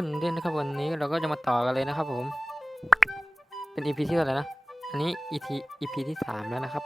คุณด้วยนะครับวันนี้เราก็จะมาต่อกันเลยนะครับผม เป็น EP ที่เท่าไหร่นะ อันนี้ EP EP ที่สามแล้วนะครับ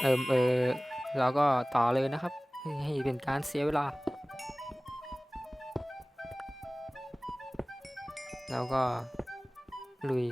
เอิมเออเราก็ต่อเลยนะครับให้ให้เป็นการเสียเวลา แล้วก็ลุย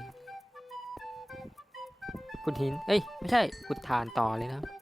ขุดหิน เอ้ย ไม่ใช่ขุดฐานต่อเลยนะครับ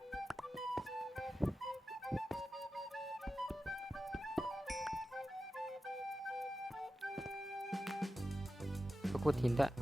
ขุดหินด้วย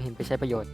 เหินไปใช้ประโยชน์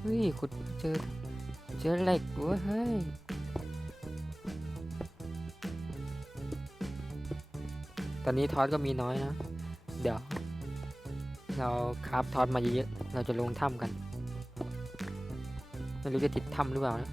เฮ้ยขุดเจอเจอเหล็กเว้ยเฮ้ยตอนนี้ทอสก็มีน้อยนะ เดี๋ยว เราคราฟทอสมาเยอะๆ เราจะลงถ้ำกัน ไม่รู้จะติดถ้ำหรือเปล่านะ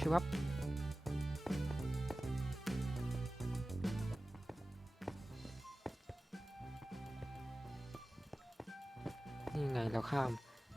ชิวับ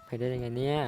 ไปได้ยังไงเนี่ย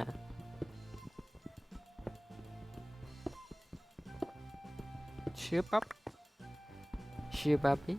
ชื่อปั๊บชื่อปั๊บนี่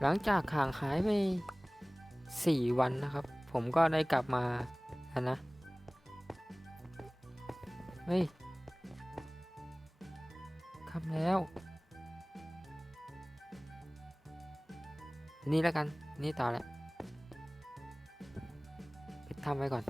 หลังจากห่างหายไปสี่วันนะครับ ผมก็ได้กลับมาแล้วนะ เฮ้ยคำแล้วนี่แล้วกัน นี่ต่อแหละปิด ทำไว้ก่อน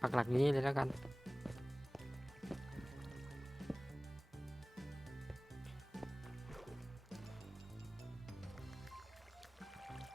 ปักหลักนี้เลยแล้วกัน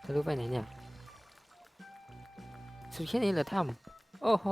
จะรู้ไปไหนเนี่ย สุดแค่นี้เหรอถ้ำโอ้โห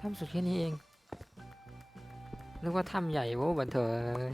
ถ้ำสุดแค่นี้เอง นึกว่าถ้ำใหญ่โว้บันเถย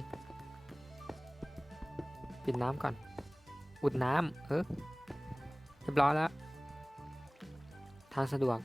ปิดน้ำก่อน อุดน้ำเออเรียบร้อยแล้ว ทางสะดวก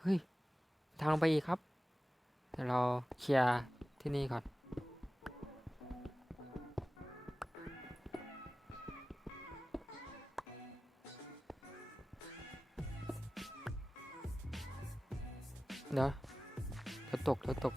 เฮ้ย ทางลงไปอีกครับเดี๋ยวเราเคลียร์ ที่นี่ก่อน เดี๋ยวเดี๋ยวตกเดี๋ยวตก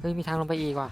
เฮ้ย มีทางลงไปอีกว่ะ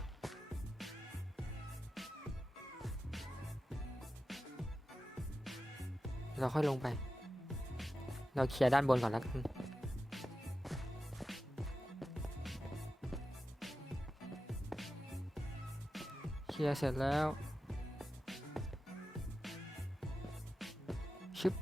เราค่อยลงไป เราเคลียร์ด้านบนก่อนแล้วกันเคลียร์เสร็จแล้วชึบ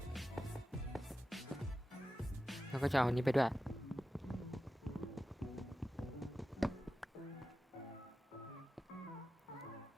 แล้วก็จะเอาอันนี้ไปด้วย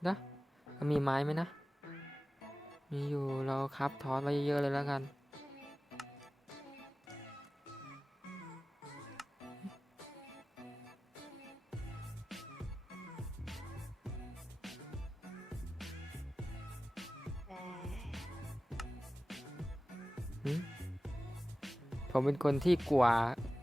นะมีไม้ไหมนะ มีอยู่เราครับทอสไว้เยอะๆเลยแล้วกัน ผมเป็นคนที่กลัว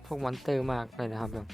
พวกมอนเตอร์มากเลยนะครับแบบ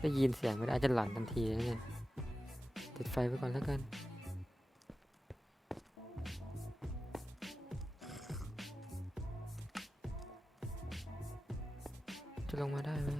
ได้ยินเสียงไม่ได้จะหลั่นทันทีเลยเนี่ยติดไฟไปก่อนแล้วกัน จะลงมาได้ไหม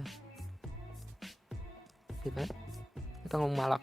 ปิดไหมไม่ต้องลงมาหรอก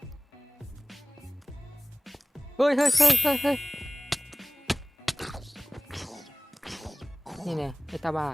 เฮ้ยเฮ้ยเฮ้ยเฮ้ย นี่ไงไอตาบ้า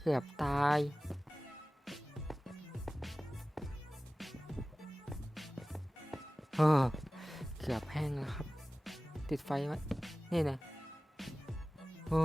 เกือบตายเออเกือบแห้งแล้วครับ ติดไฟไว้ นี่นะโอ้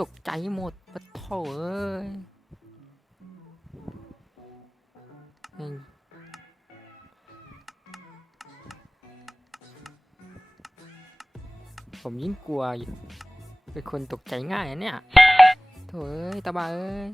ตกใจหมดปะโถเอ้ยแม่งผมยิ่งกลัวอยู่ เป็นคนตกใจง่ายอะเนี่ยโถ่เอ้ยตาบาเอ้ย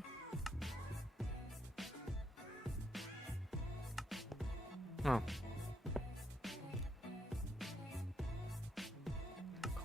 อ๋ออ้าว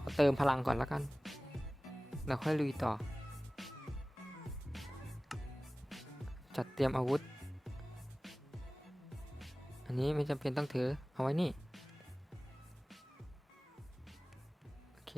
ขอเติมพลังก่อนแล้วกัน แล้วค่อยลุยต่อ จัดเตรียมอาวุธ อันนี้ไม่จำเป็นต้องถือ เอาไว้นี่ โอเค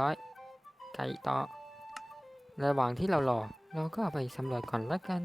ร้อย ไก่ต่อ ระหว่างที่เรารอ เราก็ไปสำรวจก่อนละกัน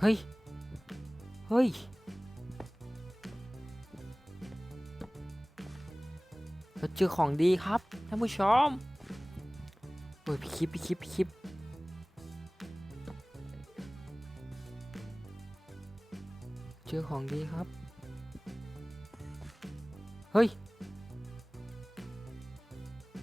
เฮ้ย เฮ้ย เราเจอของดีครับท่านผู้ชมโอ้ยพี่คลิปพี่คลิปพี่คลิปเจอของดีครับ เฮ้ย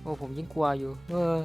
โอ้ผมยิ่งกลัวอยู่ เออ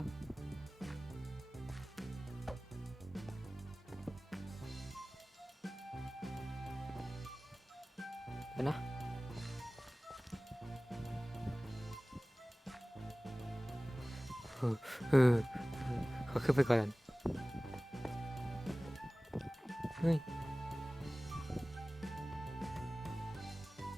เออเออขอขึ้นไปก่อนเฮ้ย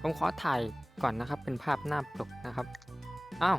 ผมขอถ่ายก่อนนะครับ เป็นภาพหน้าปกนะครับ อ้าว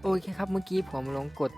โอเคครับเมื่อกี้ผมลงกด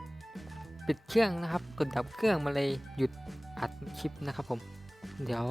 ปิดเครื่องนะครับ กดดับเครื่องมาเลยหยุดอัดคลิปนะครับผม เดี๋ยว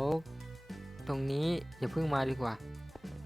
ตรงนี้อย่าเพิ่งมาดีกว่า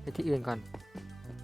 ไปที่อื่นก่อน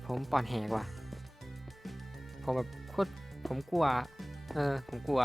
ผมปอนแหกว่าผมแบบโคตรผมกลัว เออ ผมกลัว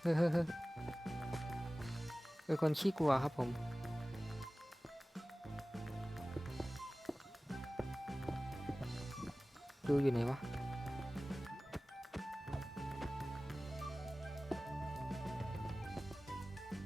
เฮ้ยเฮ้ยเฮ้ยเป็นคนขี้กลัวครับผมดูอยู่ไหนวะ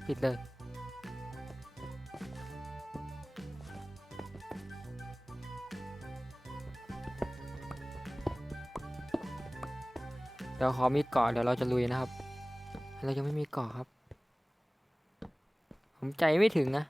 ปิดเลย เดี๋ยวขอมีเกาะเดี๋ยวเราจะลุยนะครับ เรายังไม่มีเกาะครับ ผมใจไม่ถึงนะ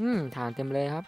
อืม ฐานเต็มเลยครับ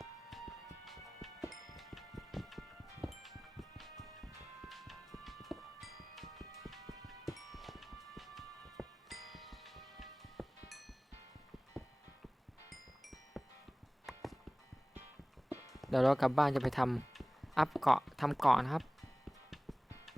เดี๋ยวเรากลับบ้านจะไปทำอัพเกาะทำเกาะนะครับ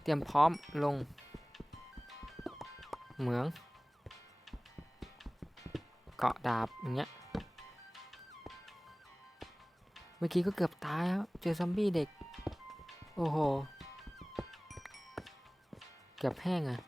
เตรียมพร้อมลง เหมือง เกาะดาบอย่างเงี้ย เมื่อกี้ก็เกือบตายครับเจอซอมบี้เด็ก โอ้โห เกือบแห้งอะ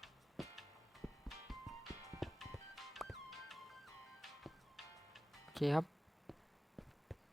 โอเคครับ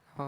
เรา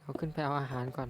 เราขึ้นไปเอาอาหารก่อน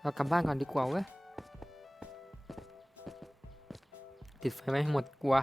เรากลับบ้านก่อนดีกว่าเว้ย ติดไฟไหมหมดกลัว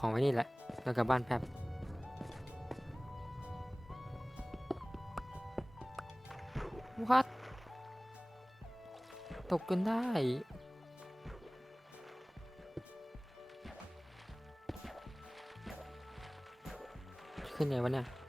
ของไว้นี่แหละ แล้วกลับบ้านแป๊บวัดตกกันได้ ขึ้นไงวะเนี่ย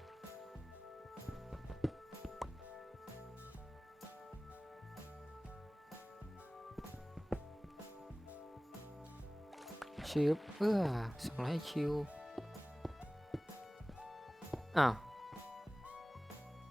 ชิปเพื่อสองร้อยคิว อ้าว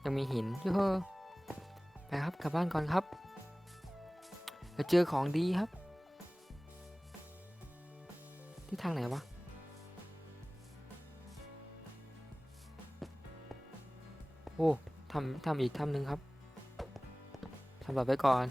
ยังมีหินอยู่เฮไปครับกลับบ้านก่อนครับเราเจอของดีครับ ที่ทางไหนวะโอ้ทำทำอีกทำหนึ่งครับทำต่อไปก่อน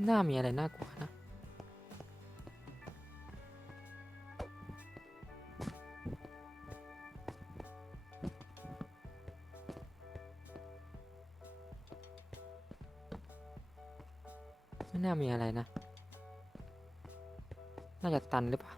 ไม่น่ามีอะไรน่ากลัวนะ ไม่น่ามีอะไรนะ น่าจะตันหรือเปล่า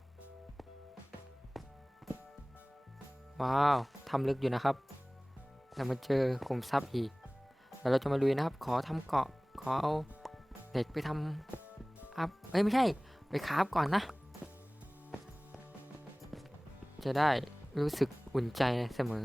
ว้าว ทำลึกอยู่นะครับแล้วมาเจอขุมทรัพย์อีก เดี๋ยวเราจะมาลุยนะครับ ขอทำเกาะ ขอเอา เหล็กไปทำอัพเอ้ยไม่ใช่ ไปคราฟก่อนนะ จะได้รู้สึกอุ่นใจเสมอ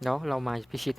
เดี๋ยวเรามาพิชิต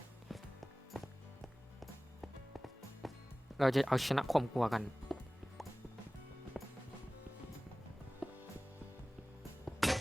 เราจะเอาชนะความกลัวกัน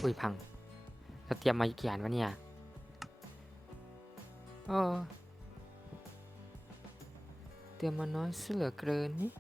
อุ้ยพังเราเตรียมมากี่อันวะเนี่ยเออ รียมมาน้อยเสือเหลือเกินนี่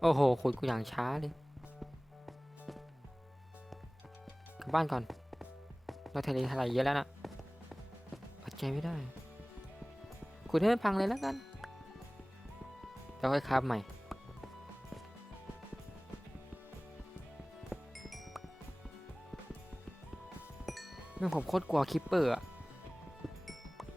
โอ้โหขุดกูอย่างช้าเลยกลับบ้านก่อน เราทะเลทลายเยอะแล้วนะอดใจไม่ได้ขุดให้มันพังเลยแล้วกันแล้วค่อยคาบใหม่ เรื่งผมโคตรกลัวคิปเปอร์อะ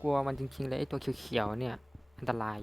กลัวมันจริงๆเลยไอ้ตัวเขียวๆเนี่ย อันตราย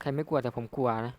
ใครไม่กลัวแต่ผมกลัวนะ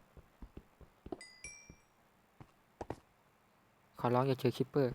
ขอร้องอย่าเจอคิปเปอร์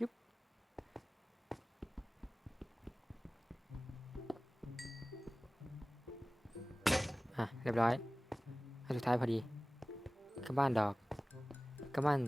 ยุบอะ เรียบร้อยอันสุดท้ายพอดี กลับบ้านดอกกับบ้าน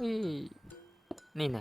อุ้ยนี่ไง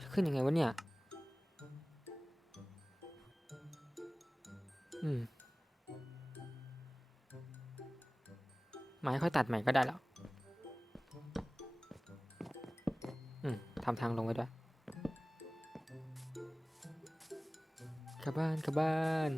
จะขึ้นยังไงวะเนี่ย อืมไม้ค่อยตัดใหม่ก็ได้แล้ว ทำทางลงไว้ด้วยกลับบ้านกลับบ้าน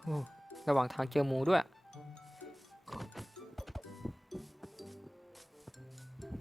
โอ้ระหว่างทางเจอหมูด้วย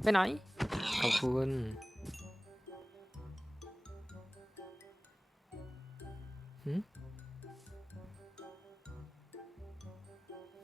ไปไหน ขอบคุณ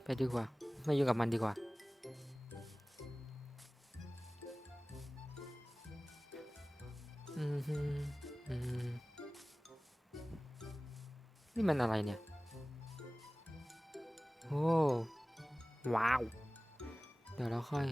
ไปดีกว่า ไม่ยุ่งกับมันดีกว่า มันอะไรเนี่ย โอ้ ว้าว เดี๋ยวเราค่อย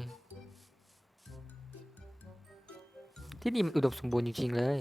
ที่นี่มันอุดมสมบูรณ์จริง ๆ เลย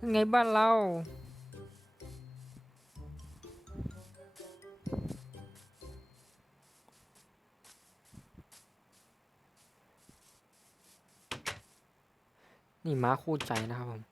ยังไงบ้านเรา นี่ม้าคู่ใจนะครับผม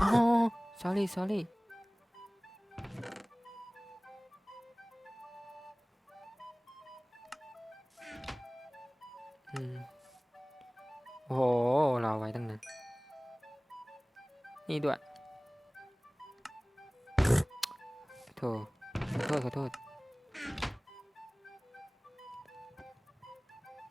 อ๋อ sorry sorry อืมโอ้โห เราไว้ตั้งนานนี่ด้วยโทษขอโทษขอโทษ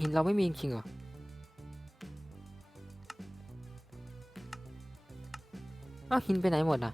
หินเราไม่มีจริงเหรอเอ้าหินไปไหนหมดอะ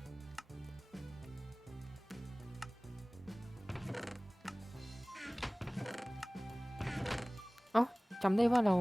เอ้าจำได้ว่าเรา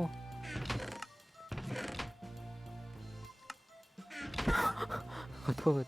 ขอโทษ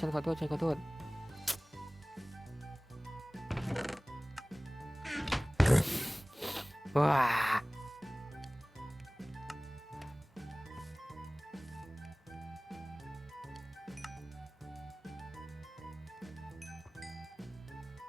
ฉันขอโทษ ฉันขอโทษ ว้า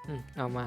อืมเอามา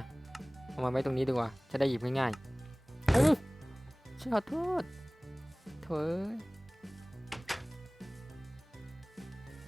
เอามาไว้ตรงนี้ดีกว่า จะได้หยิบง่ายๆอฉันขอโทษโถอ้ย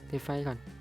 ติดไฟก่อน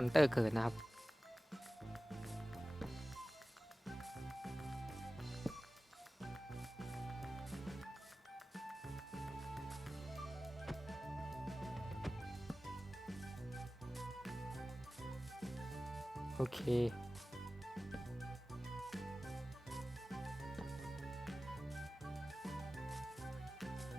อนเตอร์เกิดนะครับ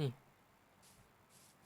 นี่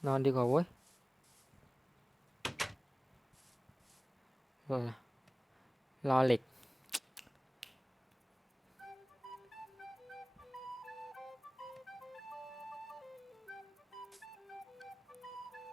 นอนดีกว่าเว้ยรอเหล็ก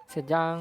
เสร็จยัง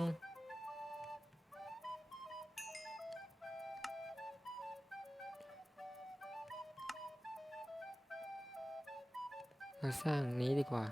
เราสร้างนี้ดีกว่า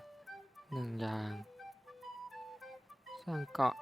หนึ่งอย่าง สร้างเกาะ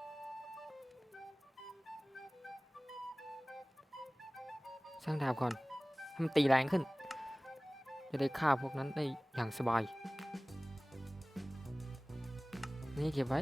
สร้างดาบก่อนให้มันตีแรงขึ้น จะได้ฆ่าพวกนั้นได้อย่างสบาย นี่เก็บไว้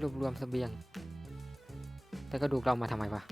รวบรวมเสบียง แต่กระดูกเรามาทำไมวะ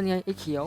นั่นไงไอ้เขียว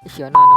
ไอ้เขียวนาโน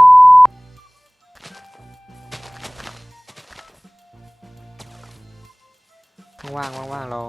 ว่างๆว่างๆเรา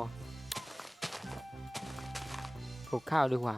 ปลูกข้าวดีกว่า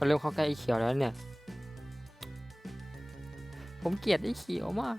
เราเริ่มเข้าใกล้ไอ้เขียวแล้วเนี่ย ผมเกลียดไอ้เขียวมาก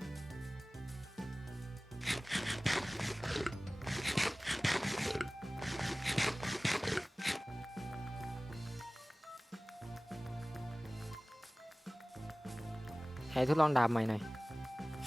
ให้ทดลองดาบใหม่หน่อย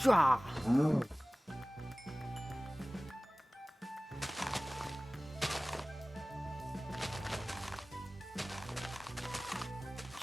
จ้า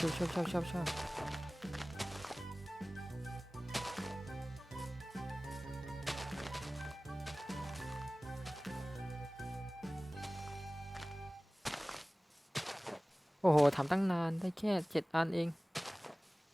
ชอบชอบชอบชอบชอบโอ้โหทำตั้งนานได้แค่เจ็ดอันเอง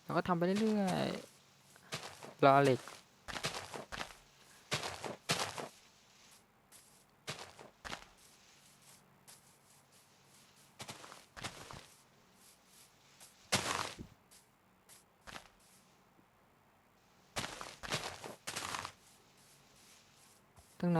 แล้วก็ทำไปเรื่อยๆรอเหล็ก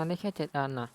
ได้แค่เจ็ดอันนะ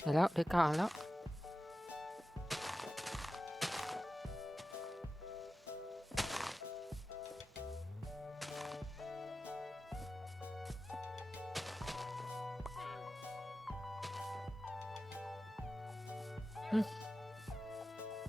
ได้แล้วได้เก้าอันแล้ว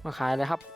มาขายเลยครับ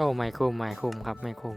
โอ้ไม่คุ้มไม่คุ้มครับไม่คุ้ม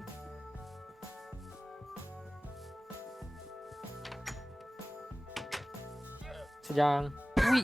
สดยางอุ้ย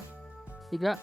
อีกแล้ว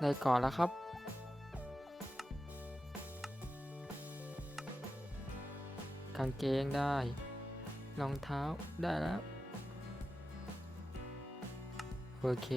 ได้ก่อนแล้วครับ กางเกงได้ รองเท้าได้แล้ว โอเค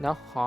แล้วขอ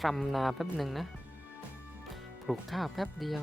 ทำนาแป๊บหนึ่งนะ ปลูกข้าวแป๊บเดียว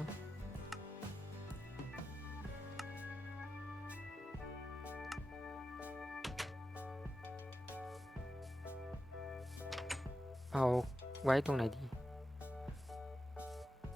ไว้ตรงไหนดี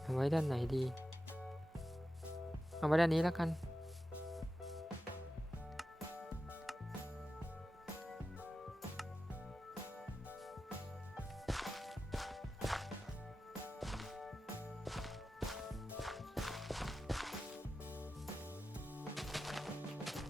เอาไว้ด้านไหนดี เอาไว้ด้านนี้แล้วกัน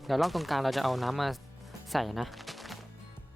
เดี๋ยวรอบตรงกลางเราจะเอาน้ำมาใส่นะ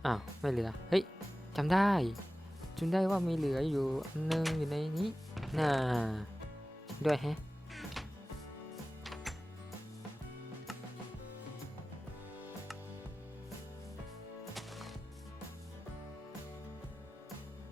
อ้าว ไม่เหลือ เฮ้ยจำได้ จำได้ว่ามีเหลืออยู่อันนึงอยู่ในนี้น่าด้วยแฮะ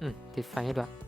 อืมติดไฟให้ด้วย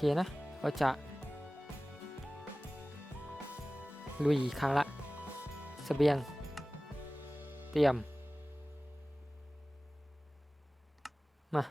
เคนะเราจะ ลุยอีกครั้งละเสบียง เตรียม มา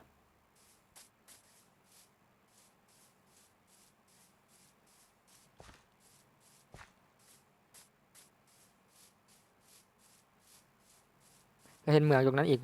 เห็นเหมืองตรงนั้นอีก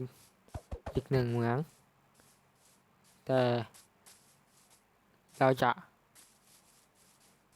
อีกหนึ่งเหมือง แต่ เราจะ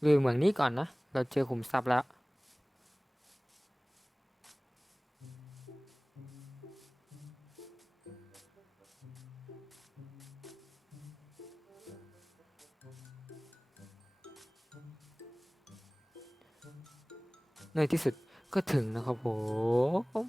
ลุยเหมืองนี้ก่อนนะ เราเจอขุมทรัพย์แล้ว ในที่สุดก็ถึงนะครับผม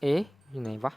เอ๊ะ อยู่ไหนวะ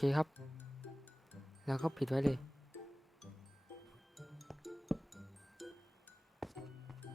เคครับ แล้วก็ปิดไว้เลย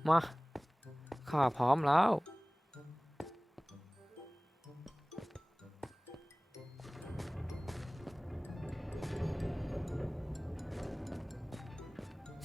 มาข้าพร้อมแล้ว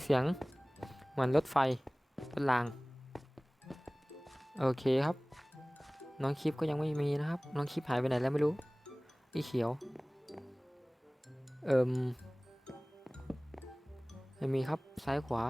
เสียงเหมือนรถไฟรถราง โอเคครับ น้องคลิปก็ยังไม่มีนะครับ น้องคลิปหายไปไหนแล้วไม่รู้อีเขียว เอิมไม่มีครับซ้ายขวา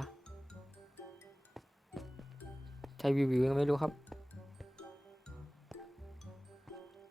ใช้วิววิวยังไม่รู้ครับ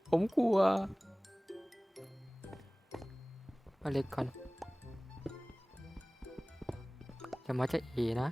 ผมกลัวเอาเล็กก่อนจะมาจะเอนะ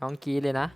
น้องกรีดเลยนะ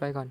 ไฟก่อน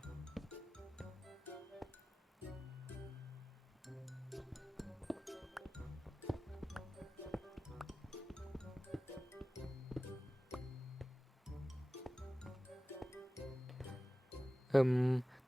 เอิม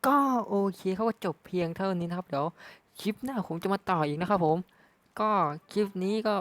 ก็โอเคเขาก็จบเพียงเท่านี้นะครับ เดี๋ยวคลิปหน้าผมจะมาต่ออีกนะครับผม ก็คลิปนี้ก็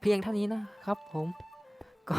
เพียงเท่านี้นะครับผม ก็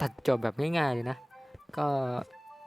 ตัดจบแบบง่ายๆเลยนะ ก็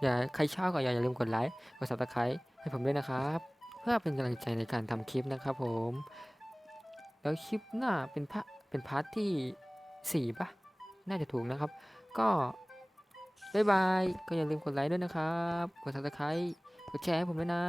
อย่าใครชอบก็อย่าลืมกดไลค์กด subscribe ให้ผมด้วยนะครับ เพื่อเป็นกำลังใจในการทำคลิปนะครับผม แล้วคลิปหน้าเป็นพาเป็นพาร์ทที่สี่ปะน่าจะถูกนะครับ ก็บายบาย ก็อย่าลืมกดไลค์ด้วยนะครับ กด subscribe กดแชร์ให้ผมด้วยนะ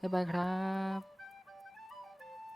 บายบายครับ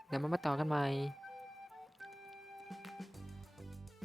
เดี๋ยวมามาต่อกันใหม่